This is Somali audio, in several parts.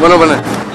Bueno, bueno.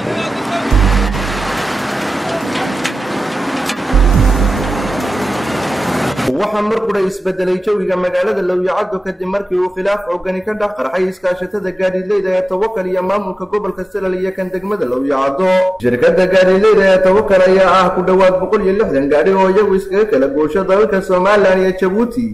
Waxaa mar qura isbedelay jawiga magaalada lowyacaddo kadib markii uu khilaaf xoogani ka dhex qarxay iskaashatada gaadiidleyda ee tawakal iyo maamulka gobolka salal iyo kan degmada lowyacaddo shirkadda gaadiidleyda ee tawakal ayaa ah ku dhowaad boqol iyo lixdan gaadhi oo iyagu iskaga kala goosho dalalka somalilan iyo jabuuti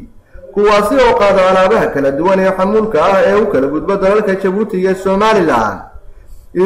kuwaasi oo qaada alaabaha kala duwan ee xamuulka ah ee u kala gudbo dalalka jabuuti iyo somalilan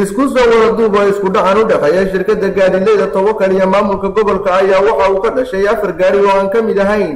isku soo wada duub oo isku dhacan u dhexeeya shirkadda gaadileyda tawakal iyo maamulka gobolka ayaa waxa uu ka dhashay afar gaadhi oo aan ka mid ahayn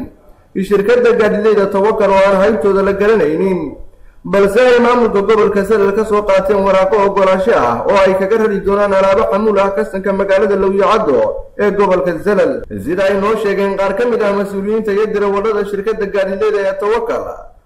shirkadda gaadileyda tawakal oo aan haybtooda la garanaynin balse ay maamulka gobolka salal ka soo qaateen waraaqo ogolaansho ah oo ay kaga rari doonaan alaabo xamuul ah kastanka magaalada lowyacaddo ee gobolka salal sida ay noo sheegeen qaar ka mid ah mas'uuliyiinta iyo dirawallada shirkadda gaadileyda ee tawakal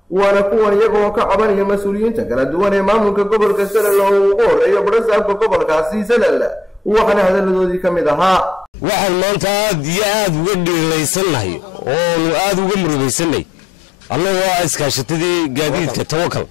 waana kuwan iyaga oo ka cabanaya mas'uuliyiinta kala duwan ee maamulka gobolka salal oo uu ugu horreeyo barasaabka gobolkaasi salal waxaana hadalladoodii ka mid ahaa. Waxaan maanta aad iyo aad uga dhiilaysannahay oonu aad uga murubaysanay annagoo ah iskaashatadii gaadiidka tawakal.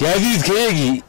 Gaadiidkayagii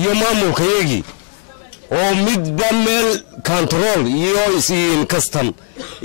iyo maamulkayagii oo midba meel kontarool iyo isiin kastam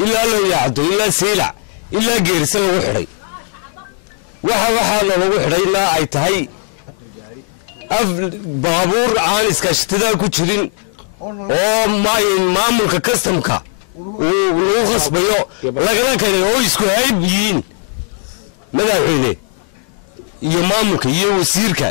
ilaa lowyacdo ilaa saylac ilaa geerisa lagu xidhay. Waxa waxaana lagu xidhaynaa ay tahay baabuur aan iskaashatadaa ku jirin oo maamulka kastamka uu lagu khasbayo lagala keenay oo isku hayb yihiin. Madaxweyne iyo maamulka iyo wasiirka.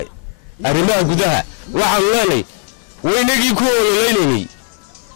Arrimaha gudaha. Waxaanu leenay waynagii ku ololaynanay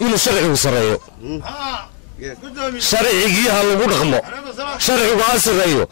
inuu sharcigu sarreeyo sharcigii ha lagu dhaqmo. Sharcigu ha sarreeyo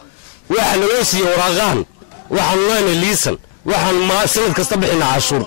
waxa naloo siiye waraaqahan. Waxaanu leenay liisan. Waxaan sanad kasta bixinaa cashuur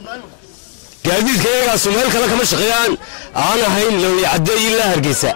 gaadiidka iyagaasu meel kale kama shaqeeyaan. Aan ahayn lowyacadde ilaa hargeysa.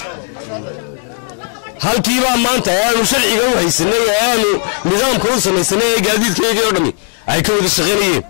Halkiibaa maanta aanu sharciga u haysanay ee aanu nidaamka u samaysanay ee gaadiidka iyagii oo dhami ay ka wada shaqaynayeen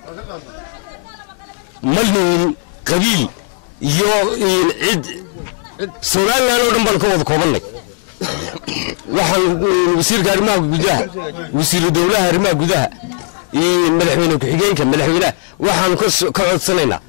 malnuun qabiil iyo cid somalilan oo dhan baan ka wada koobannay. Waxaan wasiirka arrimaha gudaha wasiiru dowlaha arrimaha gudaha madaxweyne ku-xigeenka madaxweynaha waxaan ka codsanaynaa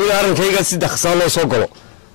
in arrinkayga si daksaa loo soo galo.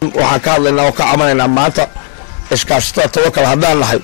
Waxaan ka hadlaynaa oo ka cabanaynaa maanta iskaashatada tawakal haddaan nahay.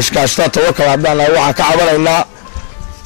Iskaashatada tawakal haddaan nahay waxaan ka cabanaynaa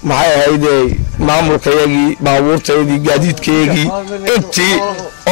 maxay ahayde maamulkayagii baabuurtayadii gaadiidkayagii intii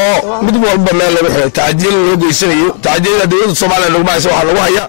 oo mid walba meel lagu xiray tacdiyada loo geysanayo tacdiyada dowladda soomaaliya laguma haysa waxaa lagu haya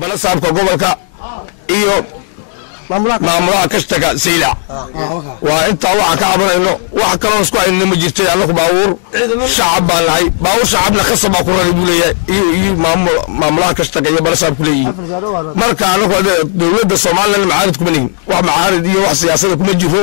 balasaabka gobolka iyo maamulaha kashtaga saylac waa intaa waxaan ka cabanayno wax kaloo isku haynana ma jirto annaku baabuur. Shacab baan nahay baabuur shacabna khasab baa ku rari buu leeyahay. Iyo maamulaha kashtaga iyo balasaab ku leeyihiin. Marka annaku dowladda somalilan macaarid kuma nihin wax macaarid iyo wax siyaasada kuma jiro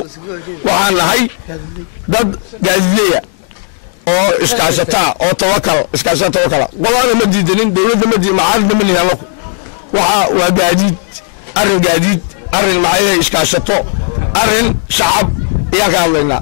waxaan nahay dad gaadileya oo iskaashataa oo tawakal iskaashataa tawakala qolaana ma diidanin dowladda ma diidin macaaridna ma nihin annaku waxa waa gaadiid arrin gaadiid arrin maxay iskaashato arrin shacab ayaan ka hadlaynaa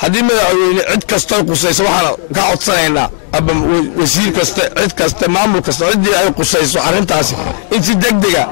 haddii madaxweyne cid kasta qusayso waxaan ka codsanaynaa aba wasiir kasta cid kasta maamul kasta ciddii ay qusayso arrintaasi in si deg dega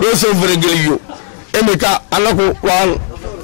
loo soo farageliyo iminka annagu waan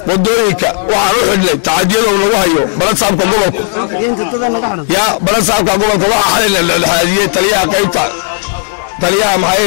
waddooyinka waxaan u xidhnay tacadiyadow lagu hayo balasaabka gobolka ya balasaabka gobolka waxaa xalay la dhexdhexaadiyey taliyaha qaybta taliyaha maxay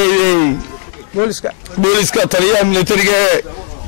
booliska. Taliyaha militariga ee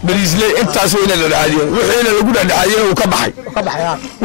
bariisle intaas weyna la dhexaadiyeen wixiina lagu dhexdhexaadiyena uu ka baxay.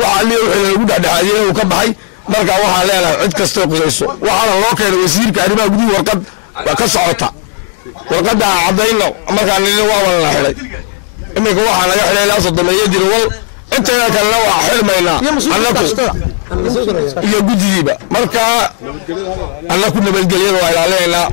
Waxa liya wixiina lagu dhexdhexaadiyena uu ka baxay. Marka waxaan leenahay cid kastoo qusayso waxaana loo keenay wasiirka arrimaha guduhu warqad ka socota. Warqadda caddayno markaan nidin waa wala la xidhay iminka waxaa laga xidhay ilaa soddomeeyo dirawal intayda kalena waa xidhmaynaa annaku iyo guddigiiba marka annaku nabadgelyada waa ilaalinaynaa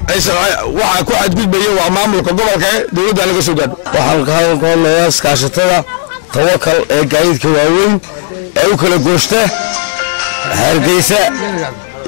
waxaa ku xadgudbaya waa maamulka gobolka ee dowladda laga soo gaadho. Waxaan ka hadalkoonaya iskaashatada tawakal ee gaadiidka waaweyn ee u kala gooshta hargeysa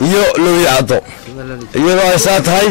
iyo lowyacaddo iyadoo ay saa tahay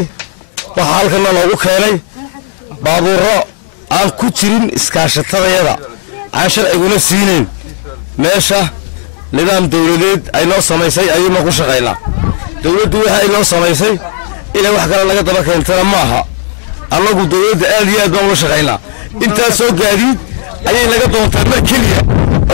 waxaa halkana loogu keenay baabuuro aan ku jirin iskaashatadayada aan sharciguna siinayn meesha nidaam dowladeed ay noo samaysay ayuuna ku shaqaynaa dowladdu waxa ay noo samaysay inay wax kale laga daba keentana ma aha. Annagu dowladda aad iyo aad baan ula shaqaynaa intaas soo gaadiid ayay naga doontaa mar keliya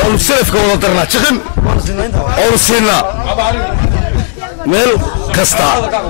oonu salafka wada darnaa jiqin! Oonu siinaa meel kasta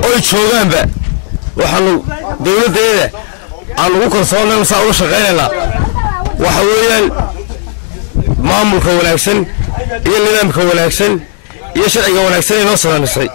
oy joogaanba waxaanu dowladdeeda aan ugu kalsoonnay saa ula shaqaynaynaa. Waxa weeyaan maamulka wanaagsan iyo nidaamka wanaagsan iyo sharciga wanaagsan ay noo samaysay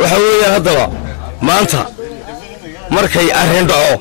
waxa weeyaan haddaba maanta markay arrin dhaco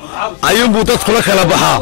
ayuunbuu dadkula kala baxaa.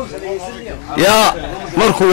Yaa markuu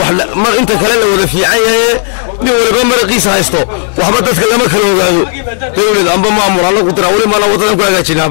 inta kale la wada fiican yahaye nin waliba maraqiisa haysto. Waxba dadka lama kala ogaado. Dowlad amba maamul annagu diraa weli maana waddadan ku hagaajinaa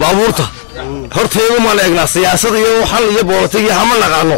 baabuurta horteedu maan eegnaa siyaasad iyo xal iyo boolatigi hama naqaano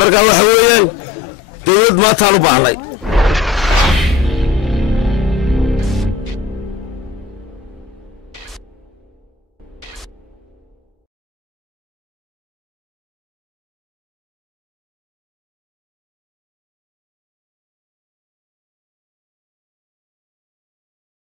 marka waxa weeyaan dowlad maantaan u baahnay